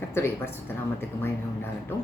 கர்த்தருடைய பரிசுத்த நாமத்துக்கு மகிமை உண்டாகட்டும்.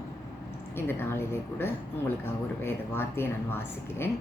இந்த நாளிலே கூட உங்களுக்காக ஒரு வேத வார்த்தையை நான் வாசிக்கிறேன்.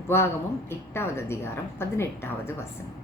உபாகமும் எட்டாவது அதிகாரம் பதினெட்டாவது வசனம்.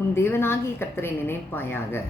உன் தேவனாகிய கர்த்தரை நினைப்பாயாக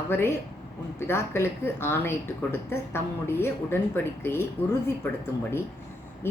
அவரே உன் பிதாக்களுக்கு ஆணையிட்டு கொடுத்த தம்முடைய உடன்படிக்கையை உறுதிப்படுத்தும்படி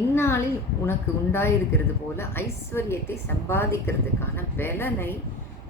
இந்நாளில் உனக்கு உண்டாயிருக்கிறது போல ஐஸ்வர்யத்தை சம்பாதிக்கிறதுக்கான பலனை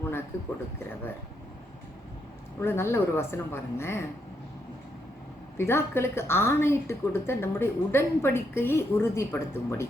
உனக்கு கொடுக்கிறவர். இவ்வளோ நல்ல ஒரு வசனம் பாருங்க. பிதாக்களுக்கு ஆணையிட்டு கொடுத்த நம்முடைய உடன்படிக்கையை உறுதிப்படுத்தும்படி.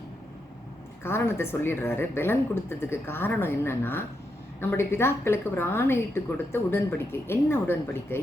காரணத்தை சொல்லிடுறாரு. பலன் கொடுத்ததுக்கு காரணம் என்னன்னா நம்முடைய பிதாக்களுக்கு ஒரு ஆணையிட்டு கொடுத்த உடன்படிக்கை. என்ன உடன்படிக்கை?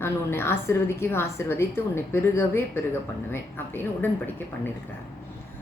நான் உன்னை ஆசிர்வதிக்கவே ஆசிர்வதித்து உன்னை பெருகவே பெருக பண்ணுவேன் அப்படின்னு உடன்படிக்கை பண்ணியிருக்காரு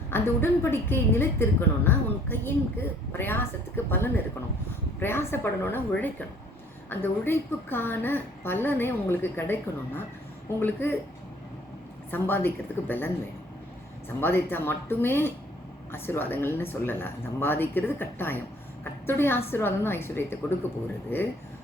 அந்த உடன்படிக்கை நிலைத்திருக்கணும்னா உன் கையின்க்கு பிரயாசத்துக்கு பலன் இருக்கணும். பிரயாசப்படணும்னா உழைக்கணும். அந்த உழைப்புக்கான பலனை உங்களுக்கு கிடைக்கணும்னா உங்களுக்கு சம்பாதிக்கிறதுக்கு பலன் வேணும். சம்பாதித்தா மட்டுமே ஆசீர்வாதங்கள்னு சொல்லலை. சம்பாதிக்கிறது கட்டாயம். கத்துடைய ஆசீர்வாதம் தான் ஐஸ்வர்யத்தை கொடுக்க போகிறது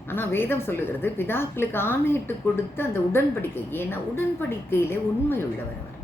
ஆனால் வேதம் சொல்லுகிறது பிதாக்களுக்கு ஆணையிட்டு கொடுத்து அந்த உடன்படிக்கை. ஏன்னா உடன்படிக்கையிலே உண்மை உள்ளவர் அவர்.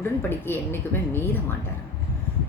உடன்படிக்கை என்றைக்குமே மீற மாட்டார்.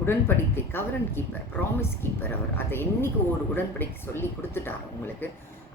உடன்படிக்கை கவரன் கீப்பர் ப்ராமிஸ் கீப்பர் அவர். அதை என்றைக்கு ஒரு உடன்படிக்கை சொல்லி கொடுத்துட்டார் உங்களுக்கு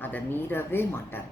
அதை மீறவே மாட்டார்.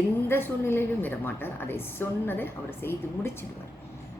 எந்த சூழ்நிலையிலும் மீற மாட்டார் அதை சொன்னதை அவர் செய்து முடிச்சிடுவார்.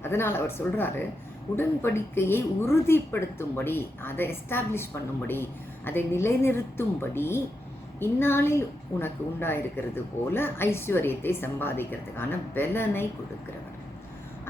அதனால் அவர் சொல்கிறாரு உடன்படிக்கையை உறுதிப்படுத்தும்படி அதை எஸ்டாப்ளிஷ் பண்ணும்படி அதை நிலைநிறுத்தும்படி இந்நாளில் உனக்கு உண்டாயிருக்கிறது போல ஐஸ்வர்யத்தை சம்பாதிக்கிறதுக்கான பலனை கொடுக்கிறவர்.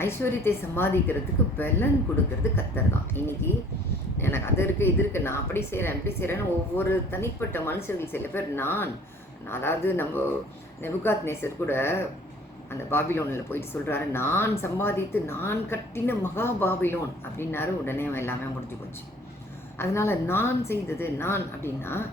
ஐஸ்வர்யத்தை சம்பாதிக்கிறதுக்கு பலன் கொடுக்கறது கத்தர் தான். இன்னைக்கு எனக்கு அது இருக்குது இது இருக்குது நான் அப்படி செய்கிறேன் அப்படி செய்கிறேன்னு ஒவ்வொரு தனிப்பட்ட மனுஷர்கள் சில பேர் நான் அதாவது நம்ம நெபுகாத் நேசர் கூட அந்த பாபிலோனில் போயிட்டு சொல்கிறாரு நான் சம்பாதித்து நான் கட்டின மகா பாபிலோன் அப்படின்னாரு. உடனே எல்லாமே முடிஞ்சு போச்சு. அதனால் நான் செய்தது நான் அப்படின்னா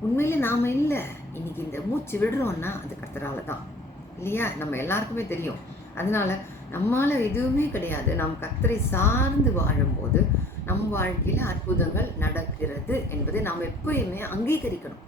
உண்மையிலே நாம் இல்லை. இன்னைக்கு இந்த மூச்சு விடுறோன்னா அது கத்துறால தான் இல்லையா? நம்ம எல்லாருக்குமே தெரியும். அதனால் நம்மால் எதுவுமே கிடையாது. நாம் கர்த்தரை சார்ந்து வாழும்போது நம் வாழ்க்கையில் அற்புதங்கள் நடக்கிறது என்பதை நாம் எப்பயுமே அங்கீகரிக்கணும்.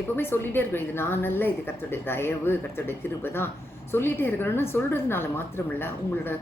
எப்பவுமே சொல்லிகிட்டே இருக்கணும். இது நான் நல்ல இது கத்தோடைய தயவு கத்தோடைய கிருபை தான். சொல்லிகிட்டே இருக்கணும்னு சொல்கிறதுனால மாத்திரமில்ல உங்களோட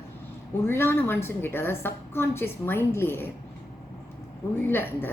உள்ளான மனுஷன் கிட்ட அதாவது சப்கான்ஷியஸ் மைண்ட்லேயே உள்ள இந்த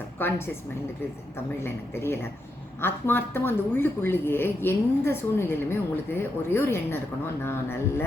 சப்கான்ஷியஸ் மைண்டுக்கு தமிழில் எனக்கு தெரியலை. ஆத்மார்த்தமாக அந்த உள்ளுக்குள்ளேயே எந்த சூழ்நிலையிலுமே உங்களுக்கு ஒரே ஒரு எண்ணம் இருக்கணும். நான் நல்ல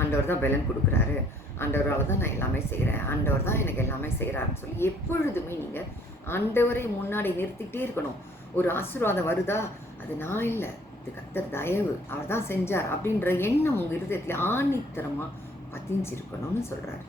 ஆண்டவர் தான் பலன் கொடுக்குறாரு. ஆண்டவரால் தான் நான் எல்லாமே செய்கிறேன் ஆண்டவர் தான் எனக்கு எல்லாமே செய்கிறாருன்னு சொல்லி எப்பொழுதுமே நீங்கள் ஆண்டவரை முன்னாடி நிறுத்திக்கிட்டே இருக்கணும். ஒரு ஆசீர்வாதம் வருதா? அது நான் இல்லை. இது கத்தர் தயவு. அவர் தான் செஞ்சார் அப்படின்ற எண்ணம் உங்கள் இருதயத்தில் ஆணித்தரமாக பதிஞ்சிருக்கணும்னு சொல்கிறாரு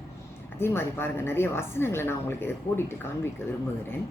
அதே மாதிரி பாருங்கள் நிறைய வசனங்களை நான் உங்களுக்கு இதை கூட்டிட்டு காண்பிக்க விரும்புகிறேன்.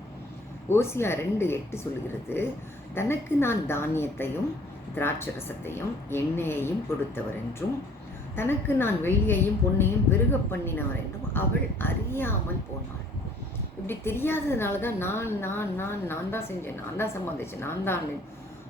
ஓசியா ரெண்டு எட்டு சொல்லுகிறது தனக்கு நான் தானியத்தையும் திராட்சரசத்தையும் எண்ணெயையும் கொடுத்தவர் என்றும் தனக்கு நான் வெள்ளியையும் பொன்னையும் பெருக பண்ணினவர் என்றும் அவள் அறியாமல் போனாள். இப்படி தெரியாததுனால தான் நான் நான் நான் நான் தான் செஞ்சேன். நான் தான் சம்பாதிச்சேன். நான் தான்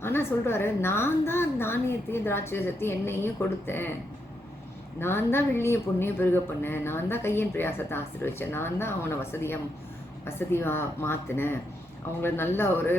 ஆனால் சொல்கிறாரு நான் தான் தானியத்தையும் திராட்சரசத்தையும் என்னையும் கொடுத்தேன். நான் தான் வெள்ளியை பொண்ணையும் பெருக பண்ணேன். நான் தான் கையின் பிரயாசத்தை ஆசீர்வச்சேன். நான் தான் அவனை வசதியாக வசதியாக மாற்றினேன் அவங்கள நல்ல ஒரு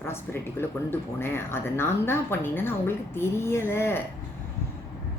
ப்ராஸ்பரிட்டிக்குள்ளே கொண்டு போனேன். அதை நான் தான் பண்ணினேன்னு அவங்களுக்கு தெரியலை.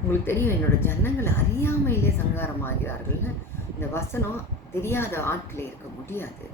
உங்களுக்கு தெரியும் என்னோட ஜனங்கள் அறியாமையிலே சங்காரமாகிறார்கள்னு. இந்த வசனம் தெரியாத ஆட்களே இருக்க முடியாது.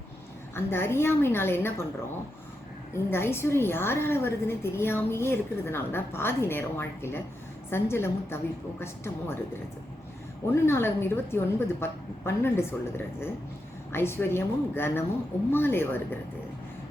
அந்த அறியாமைனால் என்ன பண்ணுறோம் இந்த ஐஸ்வர்யம் யாரால் வருதுன்னு தெரியாமையே இருக்கிறதுனால தான் பாதி நேரம் வாழ்க்கையில் சஞ்சலமும் தவிப்பும் கஷ்டமும் வருகிறது. ஒன்று நாளகம் இருபத்தி ஒன்பது பத் பன்னெண்டு சொல்லுகிறது. ஐஸ்வர்யமும் கனமும் உம்மாலே வருகிறது.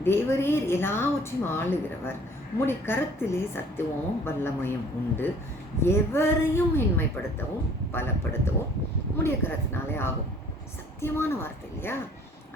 தேவரீர் எல்லாவற்றையும் ஆளுகிறவர். உம்முடைய கரத்திலே சத்துவமும் வல்லமையும் உண்டு. எவரையும் மேன்மைப்படுத்தவும் பலப்படுத்தவும் உம்முடைய கரத்தினாலே ஆகும். சத்தியமான வார்த்தை இல்லையா?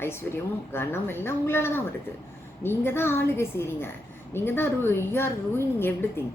ஐஸ்வர்யமும் கனம் எல்லாம் உங்களால் தான் வருது. நீங்கள் தான் ஆளுகை செய்கிறீங்க நீங்கள் தான் ரூ யூஆர் ரூயிங் எவ்ரி திங்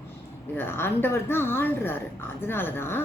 ஆண்டவர் தான் ஆள்றாரு. அதனால தான்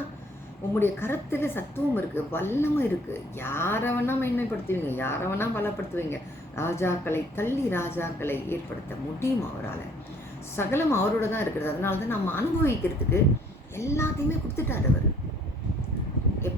உங்களுடைய கரத்தில் சத்துவம் இருக்குது வல்லமும் இருக்குது யாரை வேணால் மேன்மைப்படுத்துவீங்க யாரை வேணால் பலப்படுத்துவீங்க. ராஜாக்களை தள்ளி ராஜாக்களை ஏற்படுத்த முடியும் அவரால்? சகலம் அவரோட தான் இருக்கிறது. அதனால தான் நம்ம அனுபவிக்கிறதுக்கு எல்லாத்தையுமே கொடுத்துட்டார் அவர்.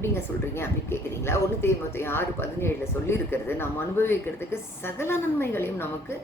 எப்படிங்க சொல்கிறீங்க அப்படின்னு கேட்குறீங்களா ஒன்று தேய்மத்தி ஆறு பதினேழில் சொல்லியிருக்கிறது நம்ம அனுபவிக்கிறதுக்கு சகல நன்மைகளையும் நமக்கு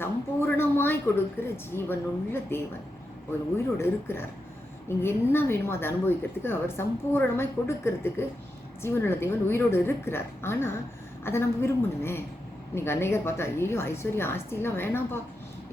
சம்பூர்ணமாய் கொடுக்கிற ஜீவனுள்ள தேவன். ஒரு உயிரோடு இருக்கிறார். நீங்கள் என்ன வேணுமோ அதை அனுபவிக்கிறதுக்கு அவர் சம்பூரணமாய் கொடுக்கறதுக்கு ஜீவனுள்ள தேவன் உயிரோடு இருக்கிறார். ஆனால் அதை நம்ம விரும்பணுமே. நீங்கள் அநேகர் பார்த்தா ஐயோ ஐஸ்வர்யா ஆஸ்திலாம் வேணாம்ப்பா.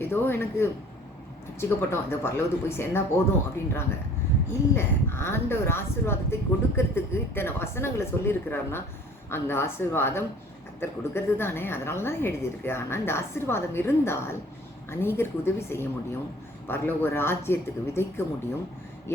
ஏதோ எனக்கு வச்சுக்கப்பட்டோம் இந்த பரலவத்துக்கு போய் சேர்ந்தா போதும் அப்படின்றாங்க. இல்லை ஆண்டவர் ஆசீர்வாதத்தை கொடுக்கறதுக்கு இத்தனை வசனங்களை சொல்லியிருக்கிறாருன்னா அந்த ஆசீர்வாதம் கத்தர் கொடுக்கறது தானே. அதனால தான் எழுதியிருக்கு. ஆனால் இந்த ஆசீர்வாதம் இருந்தால் அநேகருக்கு உதவி செய்ய முடியும். பரலோக ராஜ்யத்துக்கு விதைக்க முடியும்.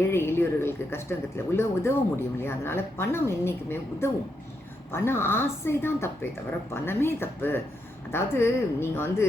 ஏழை எளியவர்களுக்கு கஷ்டங்கத்தில் உள்ள உதவ முடியும் இல்லையா? அதனால் பணம் என்றைக்குமே உதவும். பண ஆசை தான் தப்பே தவிர பணமே தப்பு. அதாவது நீங்கள் வந்து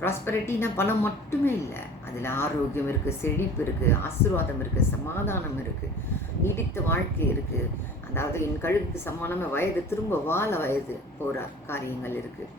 ப்ராஸ்பரிட்டின்னா பணம் மட்டுமே இல்லை. அதில் ஆரோக்கியம் இருக்குது செழிப்பு இருக்குது ஆசீர்வாதம் இருக்குது சமாதானம் இருக்குது நீடித்த வாழ்க்கை இருக்குது அதாவது என் கழுகுக்கு சமானமாக வயது திரும்ப வாழ வயது போகிற காரியங்கள் இருக்குது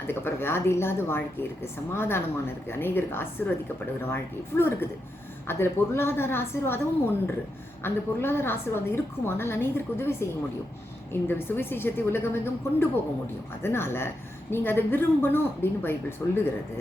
அதுக்கப்புறம் வியாதி இல்லாத வாழ்க்கை இருக்குது சமாதானமான இருக்குது அநேகருக்கு ஆசீர்வதிக்கப்படுகிற வாழ்க்கை இவ்வளோ இருக்குது. அதில் பொருளாதார ஆசீர்வாதமும் ஒன்று. அந்த பொருளாதார ஆசீர்வாதம் இருக்குமானால் அநேகருக்கு உதவி செய்ய முடியும். இந்த சுவிசேஷத்தை உலகமெங்கும் கொண்டு போக முடியும். அதனால் நீங்கள் அதை விரும்பணும் அப்படின்னு பைபிள் சொல்லுகிறது.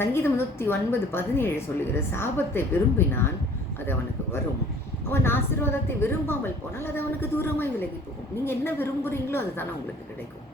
சங்கீதம் நூற்றி ஒன்பது பதினேழு சொல்லுகிற சாபத்தை விரும்பினான் அது அவனுக்கு வரும். அவன் ஆசீர்வாதத்தை விரும்பாமல் போனால் அது அவனுக்கு தூரமாய் விலகி போகும். நீங்கள் என்ன விரும்புகிறீங்களோ அதுதானே உங்களுக்கு கிடைக்கும்.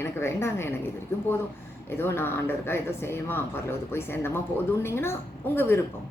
எனக்கு வேண்டாங்க எனக்கு இது வரைக்கும் போதும். ஏதோ நான் ஆண்டவருக்கா ஏதோ செய்யணுமா பரலவது போய் சேர்ந்தமா போதும்னீங்கன்னா உங்கள் விருப்பம்.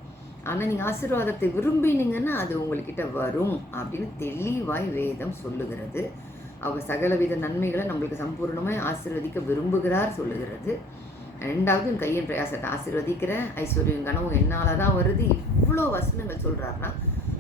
ஆனால் நீங்கள் ஆசீர்வாதத்தை விரும்பினீங்கன்னா அது உங்கள்கிட்ட வரும் அப்படின்னு தெளிவாய் வேதம் சொல்லுகிறது. அவர் சகலவித நன்மைகளை நம்மளுக்கு சம்பூர்ணமாக ஆசீர்வதிக்க விரும்புகிறார் சொல்லுகிறது. ரெண்டாவது உன் கையின் பிரயாசத்தை ஆசீர்வதிக்கிற ஐஸ்வர்யம் கனவும் என்னால் தான் வருது. இவ்வளோ வசனங்கள் சொல்கிறாருன்னா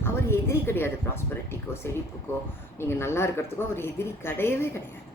அவர் எதிரி கிடையாது. ப்ராஸ்பரிட்டிக்கோ செழிப்புக்கோ நீங்கள் நல்லா இருக்கிறதுக்கோ அவர் எதிரி கிடையவே கிடையாது.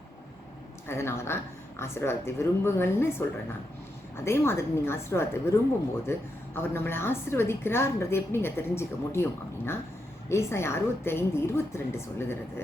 அதனால தான் ஆசீர்வாதத்தை விரும்புங்கள்னு சொல்கிறேன் நான். அதே மாதிரி நீங்கள் ஆசீர்வாதத்தை விரும்பும்போது அவர் நம்மளை ஆசீர்வதிக்கிறார்ன்றதை எப்படி நீங்கள் தெரிஞ்சுக்க முடியும் அப்படின்னா ஏசாய் அறுபத்தைந்து இருபத்தி ரெண்டு சொல்லுகிறது.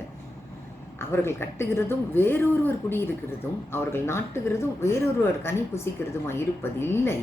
அவர்கள் கட்டுகிறதும் வேறொருவர் குடியிருக்கிறதும் அவர்கள் நாட்டுகிறதும் வேறொருவர் கனி புசிக்கிறதுமா இருப்பது இல்லை.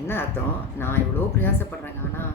என்ன அர்த்தம்? நான் இவ்வளோ பிரயாசப்படுறேங்க ஆனால்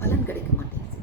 பலன் கிடைக்க மாட்டேங்குது.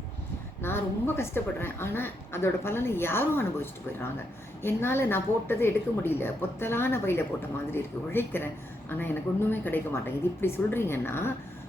நான் ரொம்ப கஷ்டப்படுறேன் ஆனால் அதோட பலனை யாரும் அனுபவிச்சுட்டு போயிடுறாங்க. என்னால் நான் போட்டதை எடுக்க முடியல. பொத்தலான பையில போட்ட மாதிரி இருக்குது உழைக்கிறேன் ஆனால் எனக்கு ஒன்றுமே கிடைக்க மாட்டேங்குது. இப்படி சொல்கிறீங்கன்னா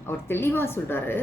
அவர் தெளிவாக சொல்கிறாரு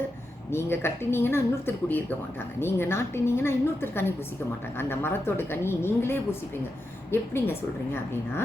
நீங்கள் கட்டினீங்கன்னா இன்னொருத்தர் குடியிருக்க மாட்டாங்க. நீங்கள் நாட்டினீங்கன்னா இன்னொருத்தர் கனி பூசிக்க மாட்டாங்க. அந்த மரத்தோட கனியை நீங்களே பூசிப்பீங்க. எப்படிங்க சொல்கிறீங்க அப்படின்னா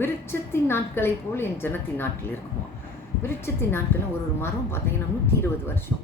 விருட்சத்தின் நாட்களை போல் என் ஜனத்தின் நாட்டில் இருக்குமா? விருட்சத்தின் நாட்களில் ஒரு ஒரு மரம் பார்த்தீங்கன்னா நூற்றி இருபது வருஷம்.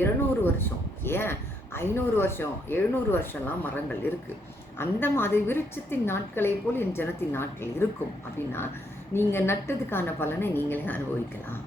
இருநூறு வருஷம். ஏன்? ஐநூறு வருஷம் எழுநூறு வருஷம்லாம் மரங்கள் இருக்குது அந்த மாதிரி விருட்சத்தின் நாட்களை போல் என் ஜனத்தின் நாட்கள் இருக்கும். அப்படின்னா நீங்கள் நட்டதுக்கான பலனை நீங்களே அனுபவிக்கலாம்.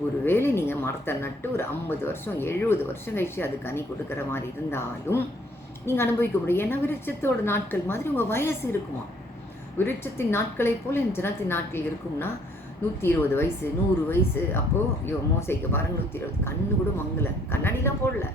ஒருவேளை நீங்கள் மரத்தை நட்டு ஒரு ஐம்பது வருஷம் எழுபது வருஷம் கழிச்சு அது கனி கொடுக்குற மாதிரி இருந்தாலும் நீங்கள் அனுபவிக்க முடியும். ஏன்னா விருட்சத்தோட நாட்கள் மாதிரி உங்கள் வயசு இருக்குமா? விருட்சத்தின் நாட்களைப் போல் என் ஜனத்தின் நாட்கள் இருக்கும்னா நூற்றி இருபது வயசு நூறு வயசு அப்போது மோசைக்கு பாருங்க நூற்றி இருபது. கண்ணு கூட மங்கலை. கண்ணாடிலாம் போடல.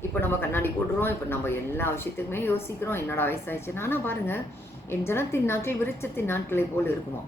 இப்போ நம்ம கண்ணாடி போடுறோம் இப்போ நம்ம எல்லா விஷயத்துக்குமே யோசிக்கிறோம் என்னடா வயசாயிடுச்சுன்னு ஆனால் பாருங்கள் என் ஜனத்தின் நாட்கள் விருட்சத்தின் நாட்களை போல் இருக்குமா?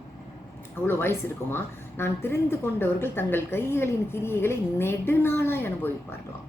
அவ்வளோ வயசு இருக்குமா? நான் தெரிந்து கொண்டவர்கள் தங்கள் கைகளின் கிரியைகளை நெடுநாளாய் அனுபவிப்பார்களாம்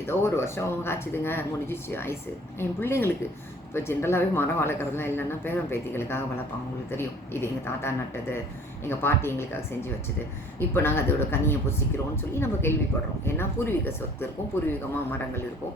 ஏதோ ஒரு வருஷம் காய்ச்சிதுங்க முடிஞ்சிச்சு ஐஸு என் பிள்ளைங்களுக்கு இப்போ ஜென்ரலாகவே மரம் வளர்க்குறதுலாம் இல்லைன்னா பேரம் பேத்திகளுக்காக வளர்ப்பாங்க உங்களுக்கு தெரியும். இது எங்கள் தாத்தா நட்டது எங்கள் பாட்டி எங்களுக்காக செஞ்சு வச்சது. இப்போ நாங்கள் அதோட கனியை புசிக்கிறோம்னு சொல்லி நம்ம கேள்விப்படுறோம். ஏன்னா பூர்வீக சொத்து இருக்கும் பூர்வீகமாக மரங்கள் இருக்கும்.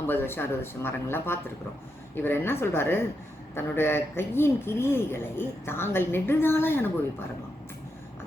ஐம்பது வருஷம் அறுபது வருஷம் மரங்கள்லாம் பார்த்துருக்குறோம். இவர் என்ன சொல்கிறாரு தன்னோட கையின் கிரியைகளை தாங்கள் நெடுநாளாய் அனுபவிப்பாருங்களாம்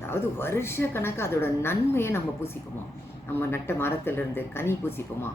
அதாவது வருஷ கணக்கு அதோட நன்மையை நம்ம பூசிப்போமா? நம்ம நட்ட மரத்திலிருந்து கனி பூசிப்போமா?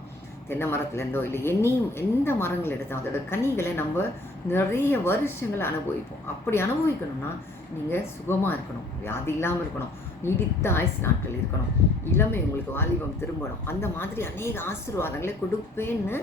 தென்னை மரத்துலேருந்தோ இல்லை என்னையும் எந்த மரங்கள் எடுத்தாலும் அதோட கனிகளை நம்ம நிறைய வருஷங்களை அனுபவிப்போம். அப்படி அனுபவிக்கணும்னா நீங்கள் சுகமாக இருக்கணும் வியாதி இல்லாமல் இருக்கணும் நீடித்த ஆயுசு நாட்கள் இருக்கணும் இளமை உங்களுக்கு வாலிபம் திரும்பணும். அந்த மாதிரி அநேக ஆசீர்வாதங்களை கொடுப்பேன்னு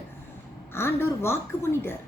ஆண்டவர் வாக்கு பண்ணிட்டார்.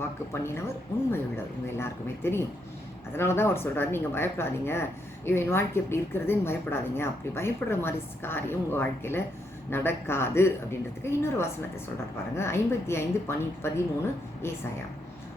வாக்கு பண்ணினவர் உண்மையுள்ளவர் உங்கள் எல்லாருக்குமே தெரியும். அதனால தான் அவர் சொல்கிறாரு நீங்கள் பயப்படாதீங்க. இவன் வாழ்க்கை எப்படி இருக்கிறதுன்னு பயப்படாதீங்க. அப்படி பயப்படுற மாதிரி காரியம் உங்கள் வாழ்க்கையில் நடக்காது. அப்படின்றதுக்கு இன்னொரு வசனத்தை சொல்கிறார் பாருங்கள் ஐம்பத்தி ஐந்து பனி பதிமூணு ஏசாயா.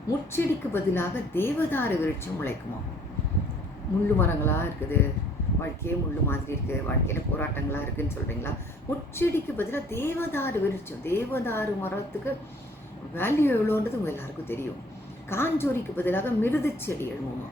முச்செடிக்கு பதிலாக தேவதார விருட்சம் முளைக்குமா? முள்ளு மரங்களாக இருக்குது. வாழ்க்கையே முள்ளு மாதிரி இருக்குது வாழ்க்கையில் போராட்டங்களாக இருக்குதுன்னு சொல்கிறீங்களா முச்செடிக்கு பதிலாக தேவதாரு விருட்சம். தேவதாரு மரத்துக்கு வேல்யூ எவ்வளோன்றது உங்கள் எல்லாருக்கும் தெரியும். காஞ்சோரிக்கு பதிலாக மிருது செடி எழுமுமா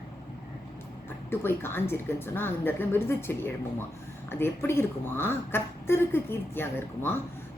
பட்டு போய் காஞ்சிருக்குன்னு சொன்னால் அந்த இடத்துல மிருது செடி எழுமுமா அது எப்படி இருக்குமா? கர்த்தருக்கு கீர்த்தியாக இருக்குமா?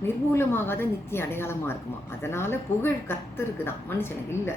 நிர்மூலமாகாத நித்திய அடையாளமாக இருக்குமா? அதனால் புகழ் கர்த்தருக்கு தான். மனுஷனுக்கு இல்லை.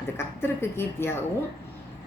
அது கர்த்தருக்கு கீர்த்தியாகவும்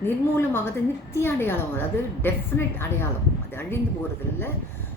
நிர்மூலமாகாத நித்திய அடையாளம் அதாவது டெஃபினட் அடையாளம். அது அழிந்து போகிறது இல்லை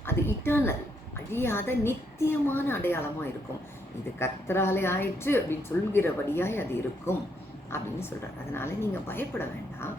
அது இட்டர்னல் அழியாத நித்தியமான அடையாளமாக இருக்கும். இது கர்த்தராலே ஆயிற்று அப்படின்னு சொல்கிறபடியாய் அது இருக்கும். அப்படின்னு சொல்கிறார் அதனால் நீங்கள் பயப்பட வேண்டாம்.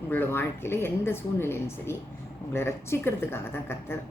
உங்களோட வாழ்க்கையில் எந்த சூழ்நிலையிலும் சரி உங்களை ரட்சிக்கிறதுக்காக தான் கர்த்தர்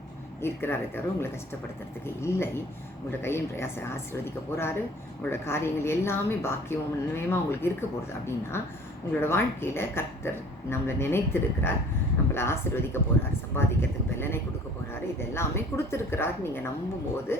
இருக்கிறாரே தவிர உங்களை கஷ்டப்படுத்துறதுக்கு இல்லை. உங்களோட கையின் பிரயாச ஆசீர்வதிக்க போகிறாரு உங்களோட காரியங்கள் எல்லாமே பாக்கியம் நன்மையமாக உங்களுக்கு இருக்க போகிறது அப்படின்னா உங்களோட வாழ்க்கையில் கர்த்தர் நம்மளை நினைத்திருக்கிறார். நம்மளை ஆசீர்வதிக்க போகிறார் சம்பாதிக்கிறதுக்கு வெள்ளனை கொடுக்க போகிறாரு இது எல்லாமே கொடுத்துருக்கிறார். நீங்கள் நம்பும்போது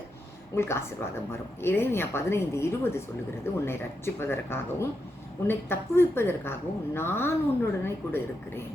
உங்களுக்கு ஆசீர்வாதம் வரும். இறைமையா பதினைந்து இருபது சொல்லுகிறது உன்னை ரட்சிப்பதற்காகவும் உன்னை தப்புவிப்பதற்காகவும் நான் உன்னுடனே கூட இருக்கிறேன்.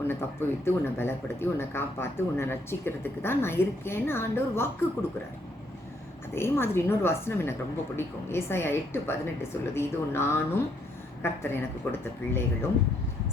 உன்னை தப்புவித்து உன்னை பலப்படுத்தி உன்னை காப்பாற்றி உன்னை ரட்சிக்கிறதுக்கு தான் நான் இருக்கேன்னு ஆண்டவர் வாக்கு கொடுக்குறாரு. அதே மாதிரி இன்னொரு வசனம் எனக்கு ரொம்ப பிடிக்கும். ஏசாயா எட்டு பதினெட்டு சொல்லுது இதோ நானும் கர்த்தர் எனக்கு கொடுத்த பிள்ளைகளும்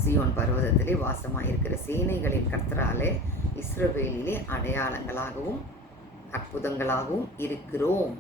சியோன் பர்வதத்திலே வாசமாக இருக்கிற சேனைகளின் கர்த்தராலே இஸ்ரவேலிலே அடையாளங்களாகவும் அற்புதங்களாகவும் இருக்கிறோம்.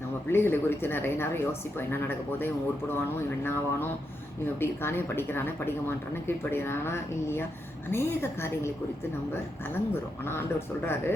நம்ம பிள்ளைகளை குறித்து நிறைய நேரம் யோசிப்போம். என்ன நடக்க போதோ இவன் உருப்படுவானோ? இவன் என்ன ஆவானோ இவன் எப்படி இருக்கானே படிக்கிறானே? படிக்க மாட்டானே? கீழ்ப்படுகிறானா இல்லையா? அநேக காரியங்களை குறித்து நம்ம கலங்குறோம். ஆனால் ஆண்டவர் சொல்கிறாரு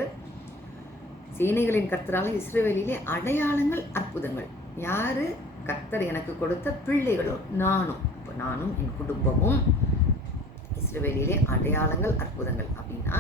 சேனைகளின் கர்த்தரால் இஸ்ரேவேலியிலே அடையாளங்கள் அற்புதங்கள். யார்? கர்த்தர் எனக்கு கொடுத்த பிள்ளைகளும் நானும் இப்போ நானும் என் குடும்பமும் இஸ்ரேவேலியிலே அடையாளங்கள் அற்புதங்கள். அப்படின்னா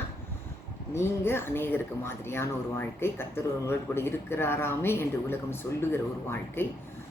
நீங்கள் அநேகருக்கு மாதிரியான ஒரு வாழ்க்கை கத்தர் உங்களோடு கூட இருக்கிறாராமே என்று உலகம் சொல்லுகிற ஒரு வாழ்க்கை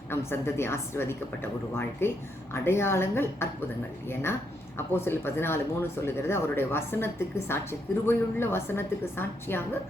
நம் சந்ததி ஆசீர்வதிக்கப்பட்ட ஒரு வாழ்க்கை அடையாளங்கள் அற்புதங்கள். ஏன்னா அப்போ சில பதினாலு மூணு சொல்லுகிறது அவருடைய வசனத்துக்கு சாட்சி கிருபையுள்ள வசனத்துக்கு சாட்சியாக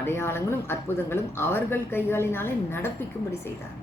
அடையாளங்களும் அற்புதங்களும் அவர்கள் கைகளினாலே நடப்பிக்கும்படி செய்தார்.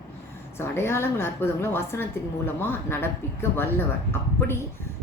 ஸோ அடையாளங்கள் அற்புதங்களும் வசனத்தின் மூலமாக நடப்பிக்க வல்லவர். அப்படி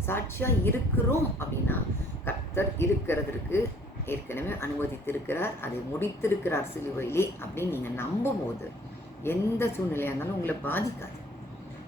சாட்சியாக இருக்கிறோம் அப்படின்னா கர்த்தர் இருக்கிறதற்கு ஏற்கனவே அனுமதித்திருக்கிறார் அதை முடித்திருக்கிறார் சிலுவையிலே அப்படின்னு நீங்கள் நம்பும்போது எந்த சூழ்நிலையாக இருந்தாலும் உங்களை பாதிக்காது.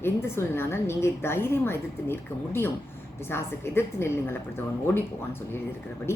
எந்த சூழ்நிலையாக இருந்தாலும் நீங்கள் தைரியமாக எதிர்த்து நிற்க முடியும். பிசாசுக்கு எதிர்த்து நெல்லுங்கள் அப்படித்தவன் ஓடி போவான்னு சொல்லி எழுதியிருக்கிறபடி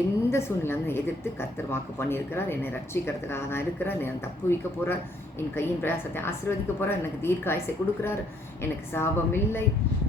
எந்த சூழ்நிலையும் எதிர்த்து கத்தர் வாக்கு பண்ணியிருக்கிறார். என்னை ரட்சிக்கிறதுக்காக தான் இருக்கிறார். என்னை தப்பு வைக்க போகிறார் என் கையின் பிரயாசத்தை ஆசீர்வதிக்க போகிறார் எனக்கு தீர்க்க ஆயுசை கொடுக்குறார். எனக்கு சாபம் இல்லை.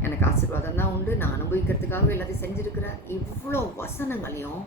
எனக்கு ஆசீர்வாதம் தான் உண்டு. நான் அனுபவிக்கிறதுக்காகவே எல்லாத்தையும் செஞ்சுருக்கிறார். இவ்வளோ வசனங்களையும்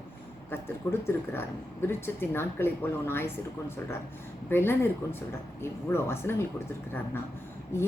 கர்த்தர் கொடுத்துருக்கிறார். விருட்சத்தின் நாட்களை போல ஒன்று ஆயுசு இருக்குன்னு சொல்கிறார் பெலன் இருக்குன்னு சொல்கிறார் இவ்வளோ வசனங்கள் கொடுத்துருக்கிறாருன்னா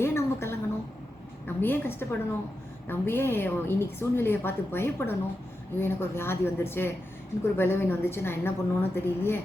ஏன் நம்ம கலங்கணும்? நம்ம ஏன் கஷ்டப்படணும்? நம்ம ஏன் இன்னைக்கு சூழ்நிலையை பார்த்து பயப்படணும்? ஐயோ எனக்கு ஒரு வியாதி வந்துருச்சு. எனக்கு ஒரு பலவீனம் வந்துச்சு நான் என்ன பண்ணணும்னு தெரியலையே.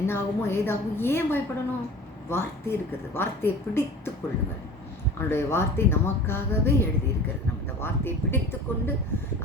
என்ன ஆகுமோ ஏதாகும் ஏன் பயப்படணும்? வார்த்தை இருக்கிறது. வார்த்தையை பிடித்து கொள்ளுங்கள். அவனுடைய வார்த்தை நமக்காகவே எழுதியிருக்கிறது. நம்ம இந்த வார்த்தையை பிடித்து கொண்டு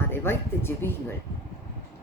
அதை வைத்து ஜெபியுங்கள்.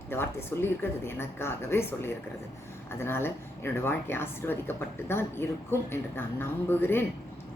இந்த வார்த்தை சொல்லியிருக்கிறது எனக்காகவே சொல்லியிருக்கிறது. அதனால் என்னோடய வாழ்க்கை ஆசீர்வதிக்கப்பட்டு தான் இருக்கும் என்று நான் நம்புகிறேன்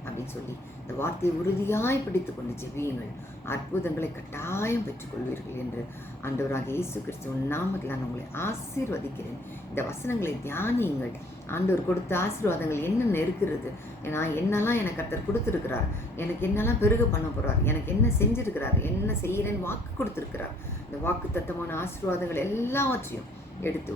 அப்படின்னு சொல்லி இந்த வார்த்தையை உறுதியாய் பிடித்து கொண்டு ஜெபியுங்கள். அற்புதங்களை கட்டாயம் பெற்றுக்கொள்வீர்கள் என்று ஆண்டவராக இயேசு கிறிஸ்துவின் நாமத்தில் நான் உங்களை ஆசீர்வதிக்கிறேன். இந்த வசனங்களை தியானியுங்கள். ஆண்டவர் கொடுத்த ஆசீர்வாதங்கள் என்னென்ன இருக்கிறது ஏன்னா என்னெல்லாம் எனக்கு கர்த்தர் கொடுத்துருக்கிறார்? எனக்கு என்னெல்லாம் பெருக பண்ண போகிறார் எனக்கு என்ன செஞ்சிருக்கிறார்? என்ன செய்கிறேன்னு வாக்கு கொடுத்துருக்கிறார். இந்த வாக்கு தத்தமான ஆசீர்வாதங்கள் எல்லாவற்றையும் எடுத்து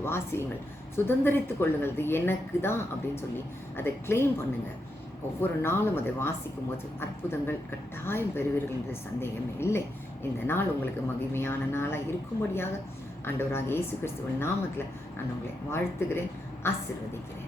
வாசியுங்கள். சுதந்திரித்து கொள்ளுங்கள். இது எனக்கு தான் அப்படின்னு சொல்லி அதை கிளைம் பண்ணுங்கள் ஒவ்வொரு நாளும் அதை வாசிக்கும் போது அற்புதங்கள் கட்டாயம் பெறுவீர்கள் என்ற சந்தேகமே இல்லை. இந்த நாள் உங்களுக்கு மகிமையான நாளாக இருக்கும்படியாக ஆண்டவராக இயேசு கிறிஸ்துவின் நாமத்தில் நான் உங்களை வாழ்த்துகிறேன் ஆசிர்வதிக்கிறேன்.